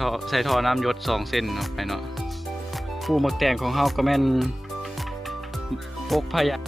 ท่อใส่ท่อน้ำยศสองเส้นเนาะไปเนาะผู้หมักแต่งของเฮาก็แม่นพวกพยา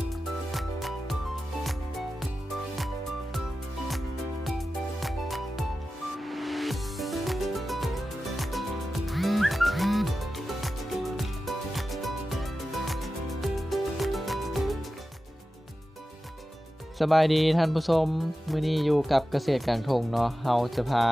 สบายดีท่านผู้ชม มื้อนี้อยู่กับเกษตรกลางทงเนาะ เฮาจะพา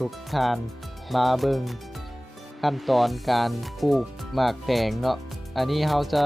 ทุกท่าน มาเบิ่งขั้นตอนการปลูกหมากแตงเนาะอันนี้เฮาจะ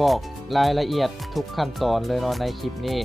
บอกรายละเอียดทุกขั้นตอนเลยเนาะในคลิปนี้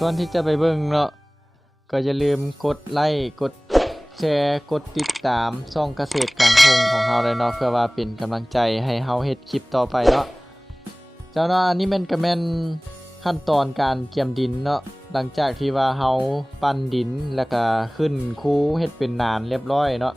ก่อนที่จะไปเบิ่งเนาะก็อย่าลืมกดไลค์กดแชร์กดติดตามช่องเกษตรกลางทงของเฮาเลยเนาะเพื่อว่าเป็นกำลังใจให้เฮาเฮ็ดคลิปต่อไปเนาะเจ้าเนาะอันนี้ม่นก็แม่นขั้นตอนการเกี่ยมดินเนาะ หลังจากที่ว่าเฮาปั้นดินแล้วก็ขึ้นคูเฮ็ดเป็นนานเรียบร้อยเนาะ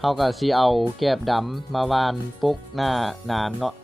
เฮาก็สิเอาแกบดำมาวานปุกหน้านานเนาะ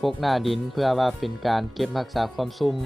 ปุกหน้าดินเพื่อว่าเป็นการเก็บรักษาความซุ่ม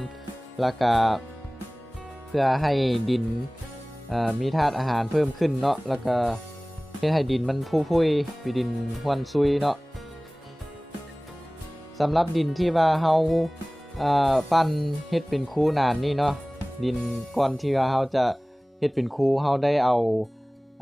แล้วก็เพื่อให้ดินมีธาตุอาหารเพิ่มขึ้นเนาะแล้วก็เฮ็ดให้ดินมันพุพุยมีดินหวนซุยเนาะสำหรับดินที่ว่าเฮาปั้นเฮ็ดเป็นคูนานนี่เนาะ ดินก่อนที่ว่าเฮาจะเฮ็ดเป็นคูเฮาได้เอา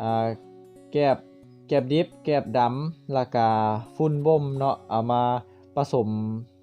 อ่าแกบแกบดิบ แกบดำแล้วก็ฝุ่นบ่มเนาะเอามาผสม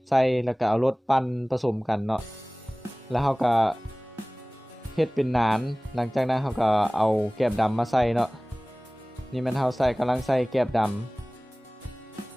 ใส่แล้วก็เอารถปั้นผสมกันเนาะแล้วเฮาก็เฮ็ดเป็นหนาน หลังจากนั้นเฮาก็เอาแกบดำมาใส่เนาะนี่มันเฮาใส่กำลังใส่แกบด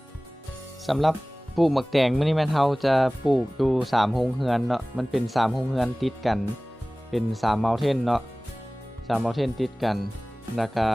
ำสำหรับปลูกหมักแตงมื้อนี้แม่นเฮาจะปลูกอยู่3โรงเรือนเนาะมันเป็น3โรงเรือนติดกัน เป็น3 mountain เนาะ3 mountain ติดกันแล้วก็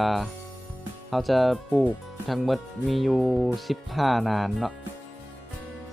เฮาจะปลูกทั้งหมดมีอยู่ 15 นานเนาะ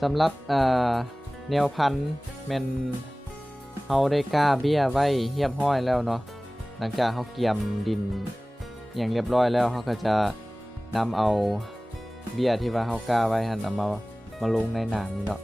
สำหรับแนวพันธุ์แม่นเฮาได้กล้าเบี้ยไว้เรียบร้อยแล้วเนาะหลังจากเฮาเกี่ยมดินอย่างเรียบร้อยแล้วเฮาก็จะนำเอาเบี้ยที่ว่าเฮากล้าไว้หันเอามามาลงในหนังนี้เนาะ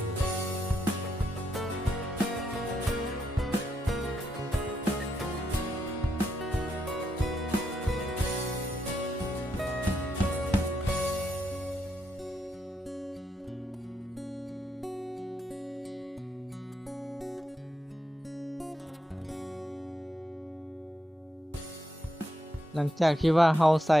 หลังจากที่ว่าเฮาใส่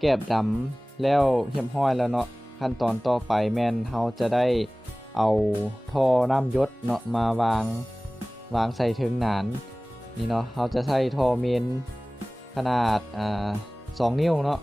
แกบดำแล้วเรียบร้อยแล้วเนาะขั้นตอนต่อไปแม่นเฮาจะได้เอาท่อน้ำยศเนาะมาวางวางใส่ถึงหนานนี่เนาะเฮาจะใช้ท่อเมนขนาดอ่า2นิ้วเนาะ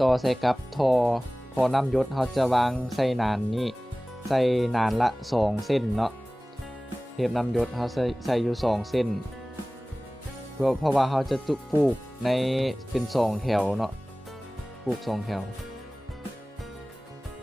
ต่อใส่กับท่อท่อน้ำยศเฮาจะวางใส่หนานนี้ใส่หนานละ2เส้นเนาะเทปน้ำยศเฮาใส่ใส่อยู่2เส้น พราะเพราะว่าเขาจะปลูกในเป็นสองแถวเนาะปลูกสองแถว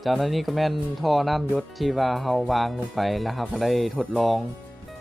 จากนั้นนี่ก็แม่นท่อน้ำยศที่ว่าเขาวางลงไปแล้วเขาก็ได้ทดลอง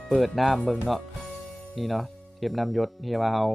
เปิดน้ำเบิ่งเนาะนี่เนาะเทียบน้ำยศที่ว่าเขา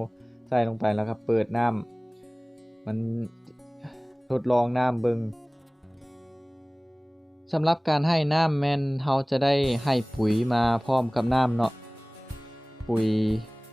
ใส่ลงไปแล้วก็เปิดน้ำมันทดลองน้ำเบิ่งสำหรับการให้น้ำแม่นเขาจะได้ให้ปุ๋ยมาพร้อมกับน้ำเนาะปุ๋ย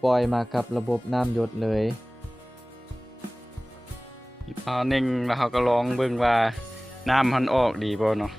ปล่อยมากับระบบน้ำหยดเลยเอาเน่งแล้วเขาก็ลองเบิ่งว่าน้ำมันออกดีบ่เนาะ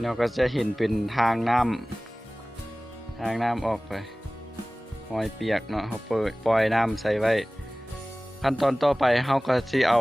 เราก็จะเห็นเป็นทางน้ำทางน้ำออกไปหอยเปียกเนาะเขาเปิดปล่อยน้ำใส่ไว้ ขั้นตอนต่อไปเขาก็สิเอา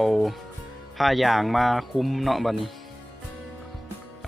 ผ้ายางมาคุมเนาะบัดนี้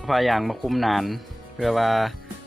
ผ้ายางมาคุมนาน เพื่อว่า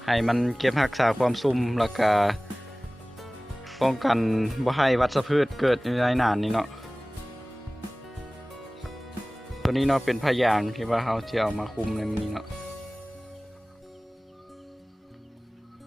ให้มันเก็บรักษาความซุ่มแล้วก็ ป้องกันบ่ให้วัชพืชเกิดอยู่ในนานนี้เนาะตัวนี้เนาะเป็นพยางที่ว่าเขาจะเอามาคุมในมื้อนี้เนาะ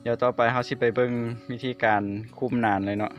เดี๋ยวต่อไปเขาสิไปเบิ่งวิธีการคุมนานเลยเนาะ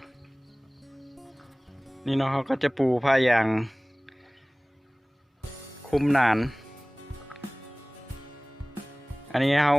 นี่เนาะเขาก็จะปูพยาง คุมนาน อันนี้เขา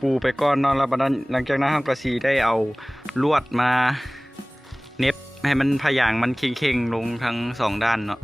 ปูไปก่อนนาะแล้วบัดนั้นหลังจากนั้นเขาก็สีได้เอาลวดมาเน็บให้มันพยางมันเข่งๆลงทั้งสองด้านเนาะ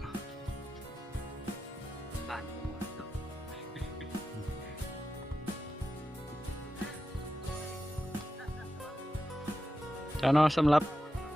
จ้าเนาะสำหรับ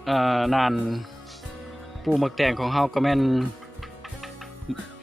เอ่อนานปูหมักแตงของเฮาก็แม่น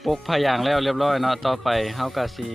ปกพยางแล้วเรียบร้อยเนาะต่อไปเฮาก็สิ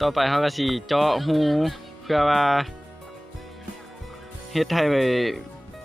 ต่อไปเฮาก็สิเจาะหูเพื่อว่าเฮ็ดให้ไป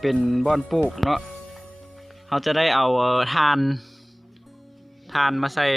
เป็นบ่อนปลูกเนาะเฮาจะได้เอาทานทานมาใส่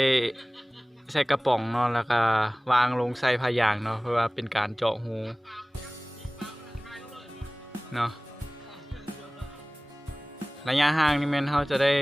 ใส่กระป๋องเนาะแล้วก็วางลงใส่พายางเนาะเพื่อว่าเป็นการเจาะหูเนาะระยะห่างนี่แม่นเขาจะได้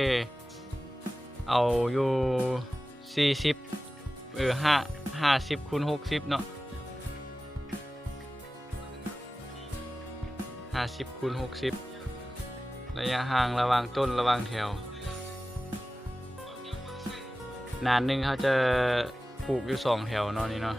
เอาอยู่สี่สิบ เออห้าห้าสิบคูณหกสิบเนาะห้าสิบคูณหกสิบระยะห่างระหว่างต้นระหว่างแถว นานหนึงเขาจะปลูกอยู่สองแถวเนาะนี่เนาะ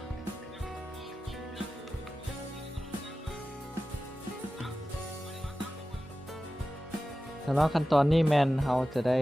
สำหรับขั้นตอนนี้แมนเราจะได้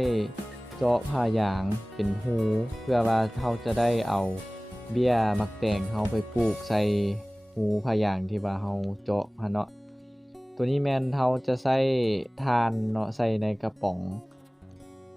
จาะผ่ายางเป็นหูเพื่อว่าเราจะได้เอาเบี้ยมักแตงเราไปปลูกใส่หูผ่ายางที่ว่าเราเจาะหั้นเนาะตัวนี้แมนเราจะใส่ทานเนาะใส่ในกระป๋อง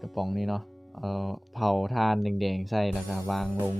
กระป๋องนี้เนาะเอ่อเผาทานแดงๆใส่แล้วก็วางลง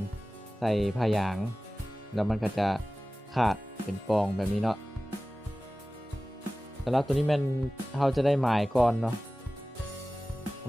ใส่ผ่ายาง แล้วมันก็จะขาดเป็นปองแบบนี้เนาะสำหรับตัวนี้แมันเราจะได้หมายก่อนเนาะ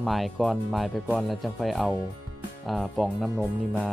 หมายก่อนหมายไปก่อนแล้วจะค่อยเอาอ่าป่องน้ำนมนี่มา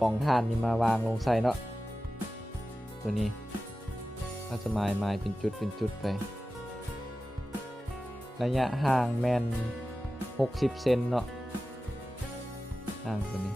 ป่องท่านนี่มาวางลงใส่เนาะตัวนี้เราจะหมายหมายเป็นจุดเป็นจุดไประยะห่างแมน60 เซนเนาะห่างตัวนี้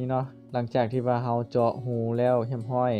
นี่เนาะหลังจากที่ว่าเราเจาะหูแล้วเรียบร้อย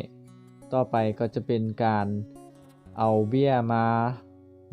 ต่อไปก็จะเป็นการเอาเบี้ยมา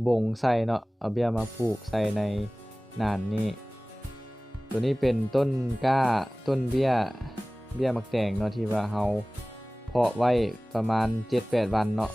บ่งใส่เนาะเอาเบี้ยมาปลูกใส่ในนานนี้ตัวนี้เป็นต้นก้าต้นเบี้ยเบี้ยมักแตงเนาะที่ว่าเราเพาะไว้ประมาณ 7-8 วันเนาะ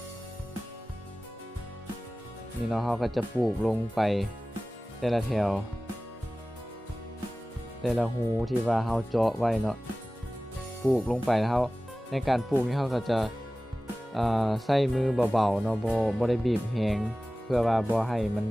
นี่เนาะเราก็จะปลูกลงไปแต่ละแถว แต่ละหูที่ว่าเฮาเจาะไว้เนาะ ปลูกลงไปแล้วเฮาในการปลูกนี่เฮาก็จะใส่มือเบาๆเนาะบ่บ่ได้บีบแฮงเพื่อว่าบ่ให้มัน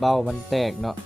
เบ้ามันแตกเนาะ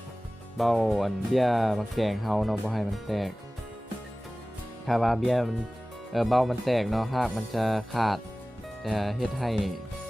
เบ้าอันเบี้ยมักแกงเฮาเนาะบ่ให้มันแตก ถ้าว่าเบี้ยมันเออเบ้ามันแตกเนาะรากมันจะขาดจะเฮ็ดให้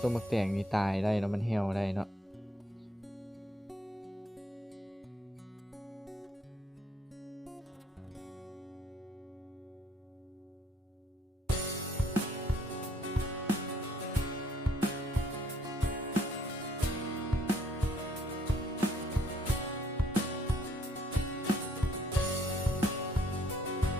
ต้นมักแตงนี่ตายได้เนาะมันเหี่ยวได้เนาะ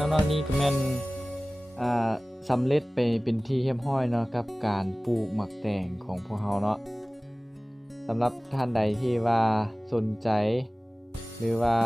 แล้วงนอกนี้ก็แม่นอ่าสำเร็จไปเป็นที่เข้มห้อยเนาะกับการปลูกหมักแตงของพวกเราเนาะสำหรับท่านใดที่ว่าสนใจ หรือว่า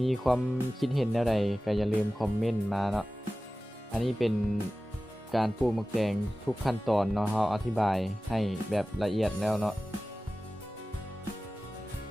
มีความคิดเห็นแนวใดก็อย่าลืมคอมเมนต์มาเนาะอันนี้เป็นการปลูกหมักแตงทุกขั้นตอนเนาะเราอธิบายให้แบบละเอียดแล้วเนาะ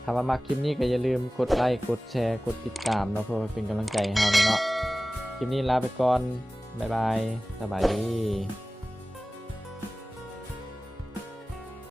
ถ้ามามาคลิปนี้ก็อย่าลืมกดไลค์กดแชร์กดติดตามเนาะเพื่อเป็นกำลังใจให้เราเนาะ คลิปนี้ลาไปก่อน บ๊ายบาย สบายดี